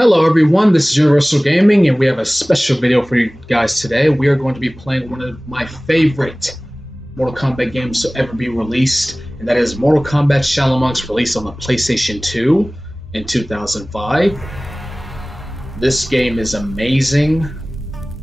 Hello everyone, this is Universal Gaming and we have a special video for you guys today. We are going to be playing one of my favorite Mortal Kombat games to ever be released, and that is Mortal Kombat Shaolin Monks released on the PlayStation 2 in 2005. This game is amazing.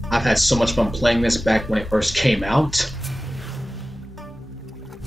I've had so much fun playing this back when it first came out.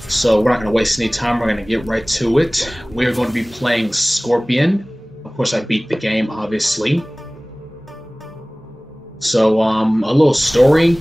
So we're not going to waste any time, we're going to get right to it. We're going to be playing Scorpion course, I beat the game, obviously. So, um, a little story.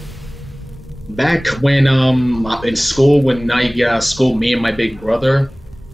Back when, um, in school, when I uh, school, me and my big brother,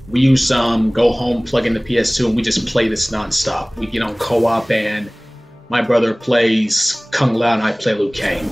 we used um, go home, plug in the PS2, and we just play this nonstop. We get on co-op, and my brother plays Kung Lao, and I play Liu Kang.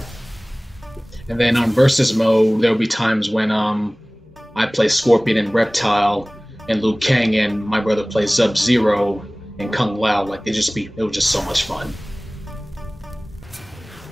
And then on versus mode, there'll be times when um, I play Scorpion and Reptile, and Liu Kang, and my brother plays Sub Zero, and Kung Lao. Like they just be, it was just so much fun.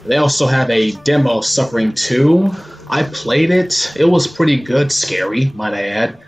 They also have a demo Suffering 2. I played it. It was pretty good, scary, might I add.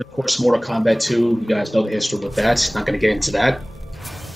Of course, Mortal Kombat 2, you guys know the history with that. Not to get into that.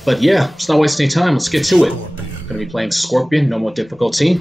But yeah, let's not waste any time. Let's get to it. Going to be playing Scorpion, no more difficulty.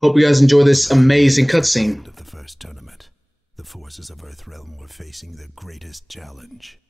Hope you guys enjoy this amazing cutscene. Of the first tournament, the forces of Earthrealm were facing their greatest challenge.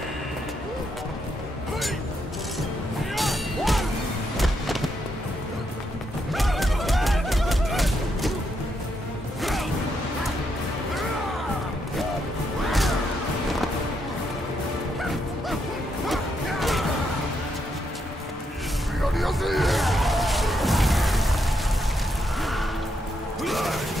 Charge!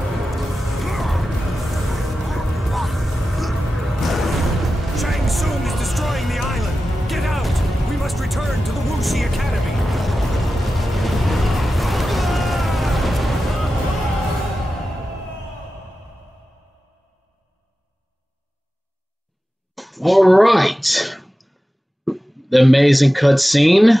The amazing cutscene.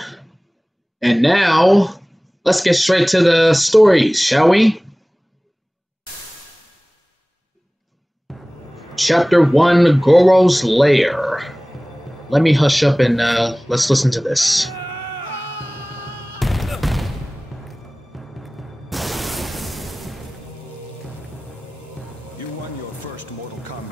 And now, let's get straight to the stories, shall we? Chapter 1 Goro's Lair. Let me hush up and uh, let's listen to this.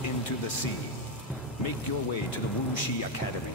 Into the sea. Make your way to the Wu Shi Academy.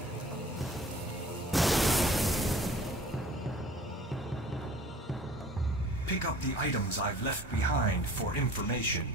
Pick up the items I've left behind for information.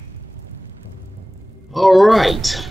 All right.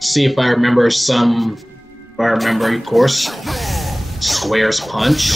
See if I remember some. If I remember, of course. Squares punch.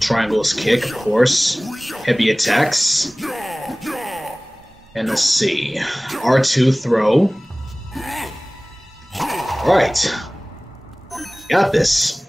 Triangles kick, of course. Heavy attacks. And let's see. R2 throw. Alright. Got this.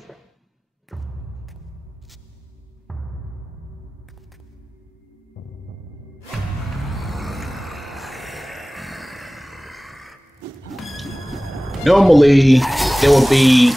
Normally, there would be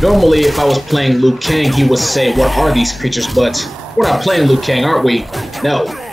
Normally, if I was playing Liu Kang, he would say, What are these creatures? But we're not playing Liu Kang, aren't we? No.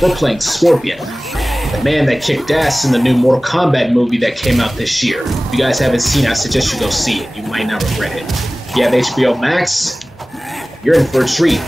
We're playing Scorpion, the man that kicked ass in the new Mortal Kombat movie that came out this year. If you guys haven't seen it, I suggest you go see it. You might not regret it. If you have HBO Max, you're in for a treat.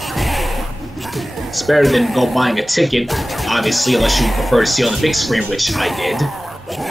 It's better than go buying a ticket, obviously, unless you prefer to see on the big screen, which I did.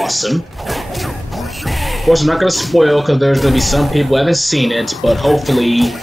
Awesome. Of course, I'm not gonna spoil because there's gonna be some people who haven't seen it, but hopefully,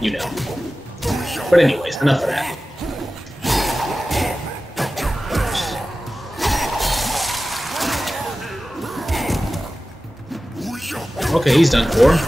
you know. But anyways, enough of that. Okay, he's done for.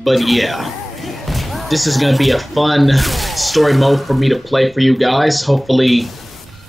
But yeah, this is gonna be a fun story mode for me to play for you guys. Hopefully,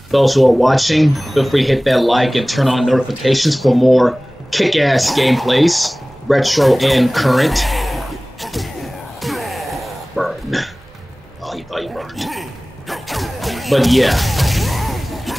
those who are watching, feel free to hit that like and turn on notifications for more kick-ass gameplays, retro and current. Burn. Oh, you thought you burned. But yeah.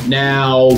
Now,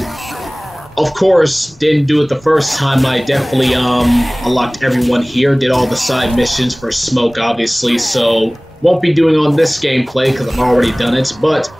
of course, didn't do it the first time. I definitely um unlocked everyone here, did all the side missions for Smoke, obviously. So won't be doing on this gameplay because I've already done it, but.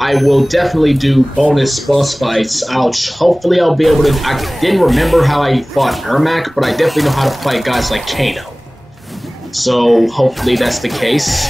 I will definitely do bonus boss fights. Ouch. Hopefully I'll be able to... I didn't remember how I fought Ermac, but I definitely know how to fight guys like Kano. So hopefully that's the case.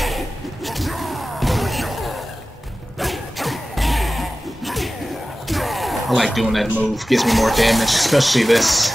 Doing that move. Gives me more damage, especially this.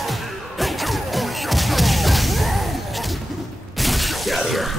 Get out of here.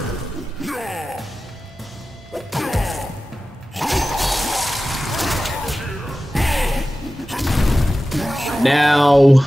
Now,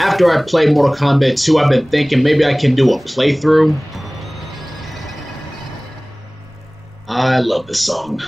after I play Mortal Kombat 2, I've been thinking maybe I can do a playthrough. I love this song.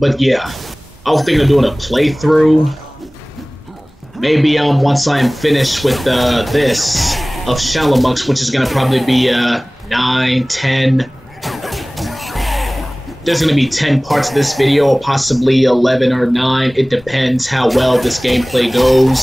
But yeah, I was thinking of doing a playthrough. Maybe um once I'm finished with uh, this of Shaolin Monks, which is gonna probably be uh 9, 10. There's gonna be 10 parts of this video, or possibly 11 or 9. It depends how well this gameplay goes.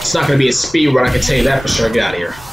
It's not gonna be a speed run, I can tell you that for sure. Get out of here.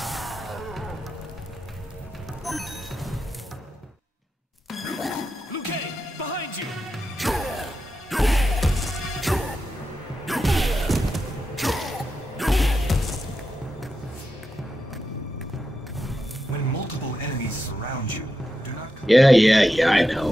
around you. yeah, yeah, yeah, I know.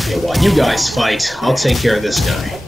Okay, while you guys fight, I'll take care of this guy.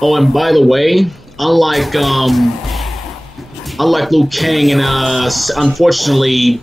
Oh, and by the way, unlike um, unlike Liu Kang and uh, unfortunately,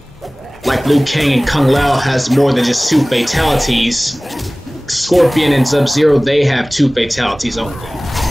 like Liu Kang and Kung Lao has more than just two fatalities. Scorpion and Sub-Zero, they have two fatalities only,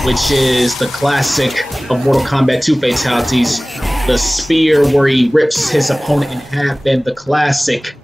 which is the classic of Mortal Kombat 2 fatalities, the spear where he rips his opponent in half, and the classic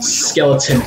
skeleton,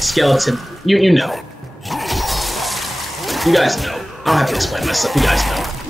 skeleton, you, you know. You guys know. I don't have to explain myself, you guys know.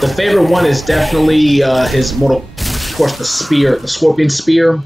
The favorite one is definitely uh, his Mortal, of course, the spear, the Scorpion Spear.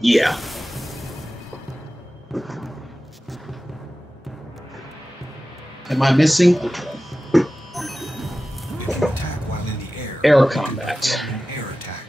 Yeah. Am I missing? Attack while in the air. Air combat. Air attack.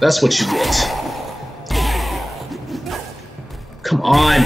That's what you get. Come on.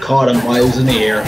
Caught him while he was in the air.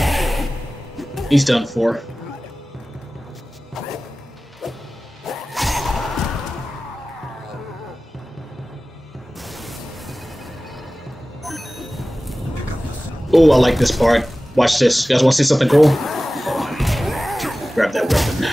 He's done for. Oh, I like this part. Watch this. You guys want to see something cool? Grab that weapon.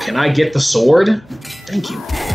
Can I get the sword? Thank you.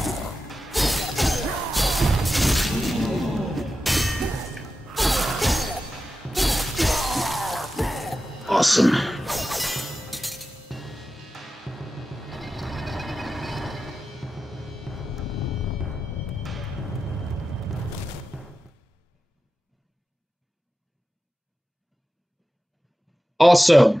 Also,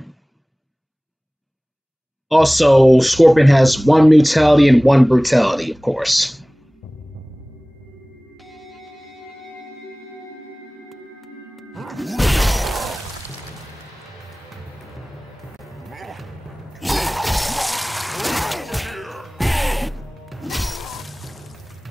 also, Scorpion has one multality and one brutality, of course.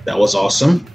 That was awesome.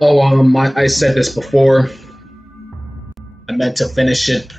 Oh, um, I, I said this before. I meant to finish it.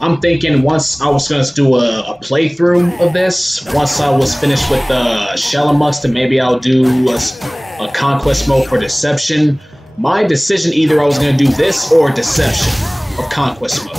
I'm thinking once I was gonna do a, a playthrough of this, once I was finished with the uh, Shaolin Monks, then maybe I'll do a conquest mode for Deception. My decision either I was gonna do this or Deception or Conquest mode.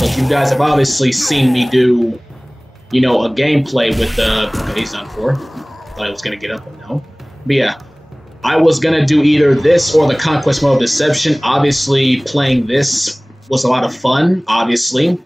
Like you guys have obviously seen me do, you know, a gameplay with the. okay, he's done for. Thought I was gonna get up, but no. But yeah, I was gonna do either this or the Conquest Mode of Deception. Obviously, playing this was a lot of fun. Obviously,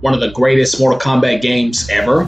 one of the greatest Mortal Kombat games ever.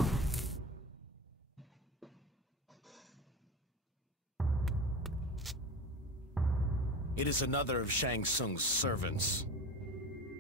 It is another of Shang Tsung's servants.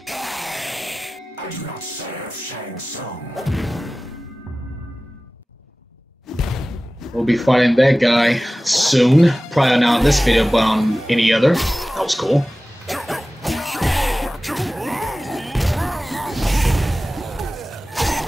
I do not serve Shang Tsung. We'll be fighting that guy soon. Probably not on this video, but on any other. That was cool.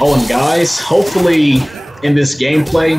Oh, and guys, hopefully in this gameplay,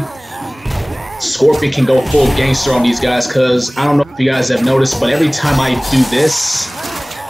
Scorpion can go full gangster on these guys, because I don't know if you guys have noticed, but every time I do this,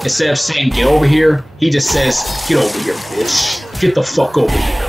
instead of saying get over here, he just says, get over here, bitch. Get the fuck over here.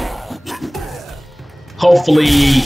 Hopefully,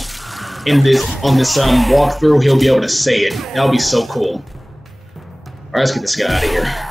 in this on this um walkthrough, he'll be able to say it. That'll be so cool. Alright, let's get this guy out of here.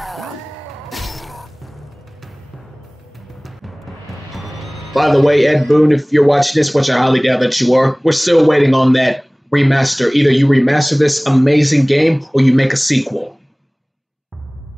By the way, Ed Boon, if you're watching this, which I highly doubt that you are, we're still waiting on that remaster. Either you remaster this amazing game or you make a sequel.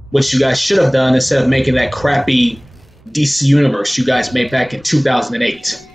Which you guys should have done instead of making that crappy DC Universe you guys made back in 2008.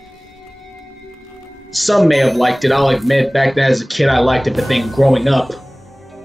Some may have liked it. I'll admit, back then as a kid, I liked it, but then growing up.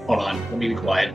Hold on, let me be quiet.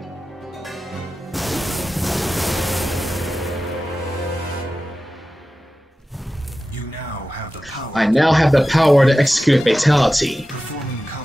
You now have the power. I now have the power to execute a fatality,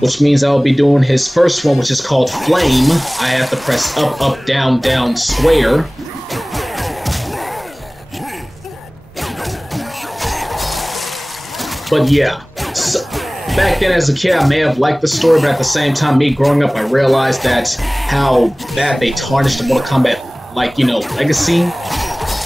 which means I'll be doing his first one, which is called Flame. I have to press up, up, down, down, square. But yeah, so, back then as a kid, I may have liked the story, but at the same time, me growing up, I realized that how bad they tarnished the Mortal Kombat, like you know, legacy.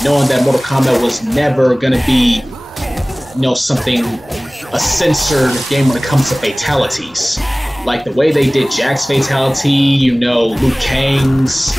Knowing that Mortal Kombat was never gonna be you know, something, a censored game when it comes to fatalities. Like the way they did Jack's fatality, you know, Liu Kang's,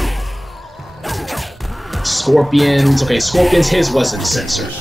Scorpions. Okay, Scorpions, his wasn't censored.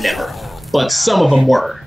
Never. But some of them were.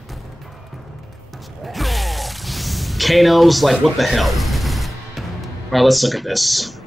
Kano's, like, what the hell? Alright, let's look at this.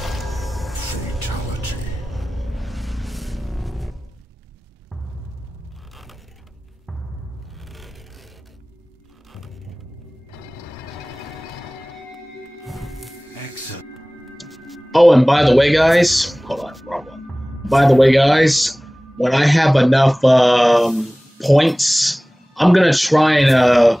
Oh, and by the way, guys, hold on, wrong one. By the way, guys, when I have enough um, points, I'm gonna try and uh,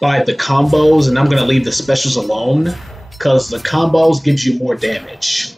buy the combos, and I'm gonna leave the specials alone, because the combos gives you more damage.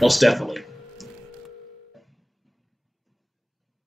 Most definitely.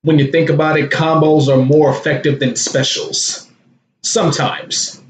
When you think about it, combos are more effective than specials. Sometimes.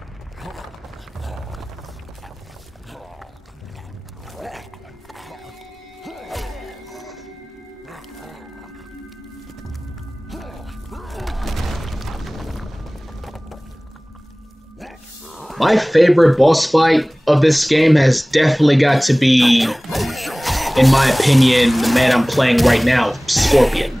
My favorite boss fight of this game has definitely got to be, in my opinion, the man I'm playing right now, Scorpion.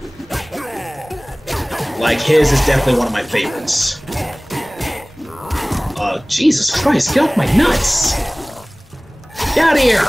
Like, his is definitely one of my favorites. Uh, Jesus Christ, get off my nuts! Get out of here!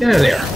Get out of there.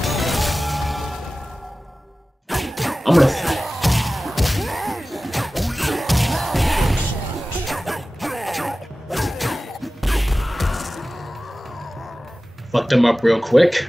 Them up real quick.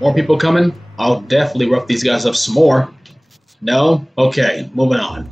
More people coming? I'll definitely rough these guys up some more. No? Okay, moving on.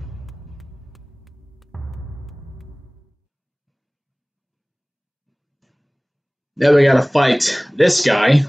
Now we gotta fight this guy.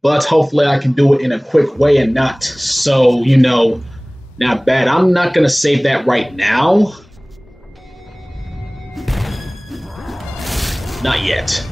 But hopefully I can do it in a quick way and not so, you know, not bad. I'm not gonna save that right now. Not yet.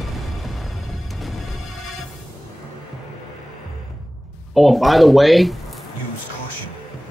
Oh, and by the way,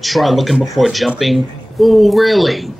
try looking before jumping. Oh, really?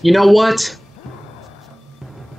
You know what?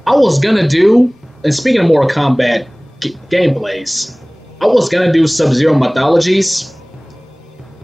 I was gonna do, and speaking of Mortal Kombat g- gameplays, I was gonna do Sub-Zero mythologies.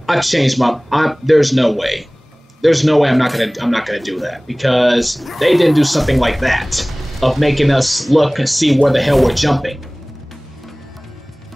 I changed my. I, there's no way. There's no way I'm not gonna. I'm not gonna do that because they didn't do something like that of making us look and see where the hell we're jumping.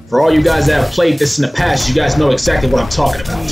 For all you guys that have played this in the past, you guys know exactly what I'm talking about.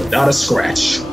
Without a scratch.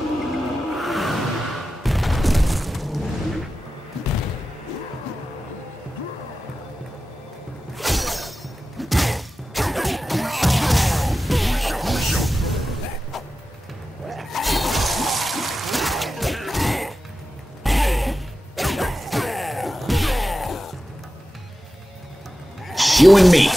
you and me.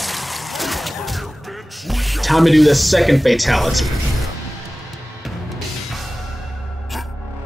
Time to do the second fatality.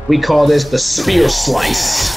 We call this the Spear Slice.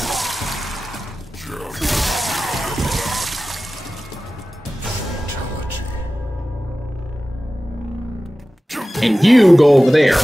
And you go over there.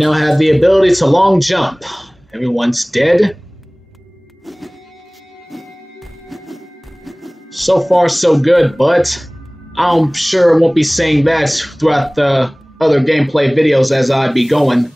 Now have the ability to long jump. Everyone's dead. So far, so good, but I'm sure I won't be saying that throughout the other gameplay videos as I be going.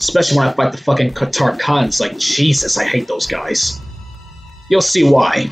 Especially when I fight the fucking Qatar Khans. Like, Jesus, I hate those guys. You'll see why.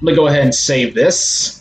Let me go ahead and save this.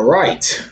All right.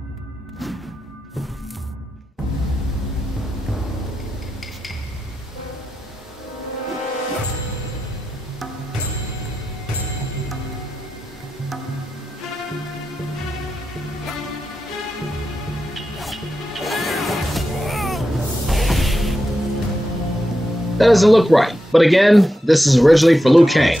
That doesn't look right. But again, this is originally for Liu Kang.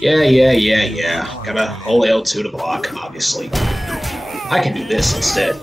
Yeah, yeah, yeah, yeah. Got a whole L2 to block, obviously. I can do this instead.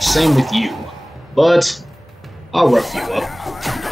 Same with you. But, I'll rough you up.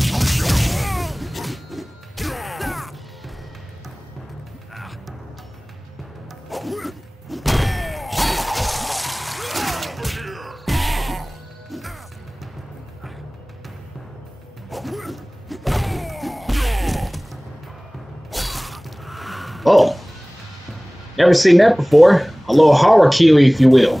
Never seen that before. A little horror Kiwi, if you will.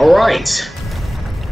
Alright.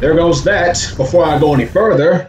There goes that. Before I go any further,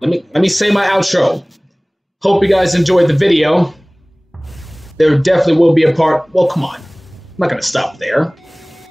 let me let me say my outro. Hope you guys enjoyed the video. There definitely will be a part. Well, come on. I'm not gonna stop there.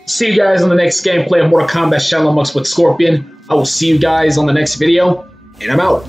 See you guys on the next gameplay of Mortal Kombat Shaolin Monks with Scorpion. I will see you guys on the next video, and I'm out.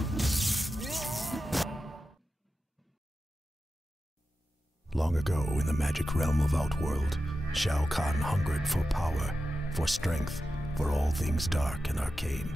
Long ago, in the magic realm of Outworld, Shao Kahn hungered for power, for strength, for all things dark and arcane.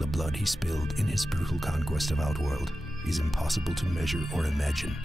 The blood he spilled in his brutal conquest of Outworld is impossible to measure or imagine,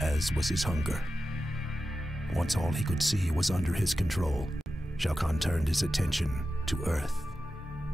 as was his hunger. Once all he could see was under his control, Shao Kahn turned his attention to Earth.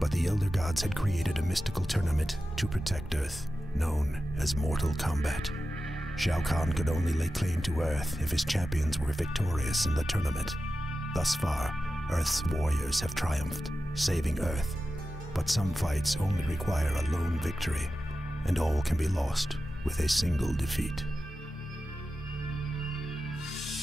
But the Elder Gods had created a mystical tournament to protect Earth, known as Mortal Kombat. Shao Kahn could only lay claim to Earth if his champions were victorious in the tournament. Thus far, Earth's warriors have triumphed, saving Earth. But some fights only require a lone victory, and all can be lost with a single defeat.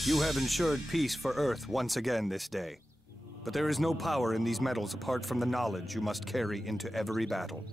You have ensured peace for Earth once again this day. But there is no power in these medals apart from the knowledge you must carry into every battle.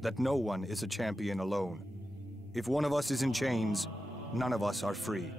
That no one is a champion alone. If one of us is in chains, none of us are free.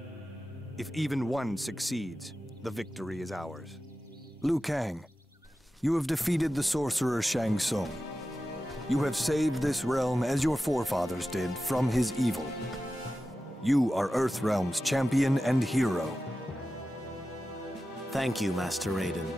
If even one succeeds, the victory is ours. Liu Kang, you have defeated the sorcerer Shang Tsung. You have saved this realm as your forefathers did from his evil. You are Earthrealm's champion and hero. Thank you, Master Raiden.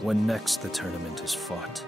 When next the tournament is fought,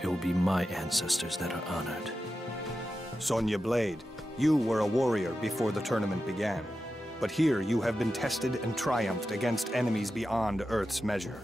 it will be my ancestors that are honored. Sonya Blade, you were a warrior before the tournament began. But here you have been tested and triumphed against enemies beyond Earth's measure.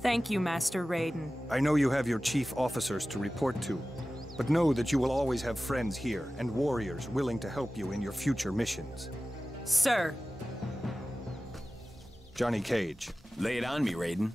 Thank you, Master Raiden. I know you have your chief officers to report to, but know that you will always have friends here and warriors willing to help you in your future missions. Sir, Johnny Cage, Lay it on me, Raiden.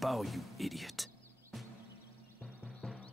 Bow, you idiot.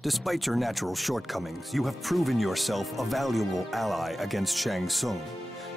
Despite your natural shortcomings, you have proven yourself a valuable ally against Shang Tsung.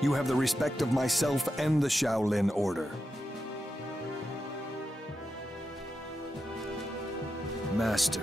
You have the respect of myself and the Shaolin Order. Master,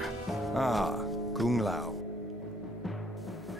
Ah, Kung Lao.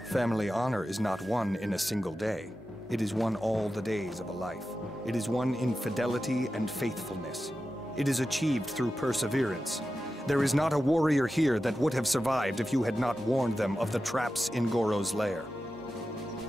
Family honor is not won in a single day. It is won all the days of a life. It is won in fidelity and faithfulness. It is achieved through perseverance. There is not a warrior here that would have survived if you had not warned them of the traps in Goro's lair.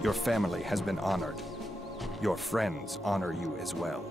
Your family has been honored. Your friends honor you as well.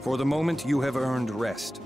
For the moment, you have earned rest.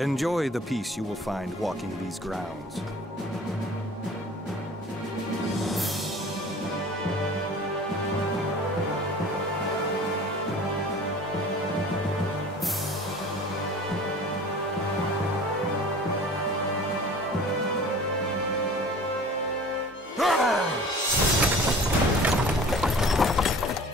Enjoy the peace you will find walking these grounds.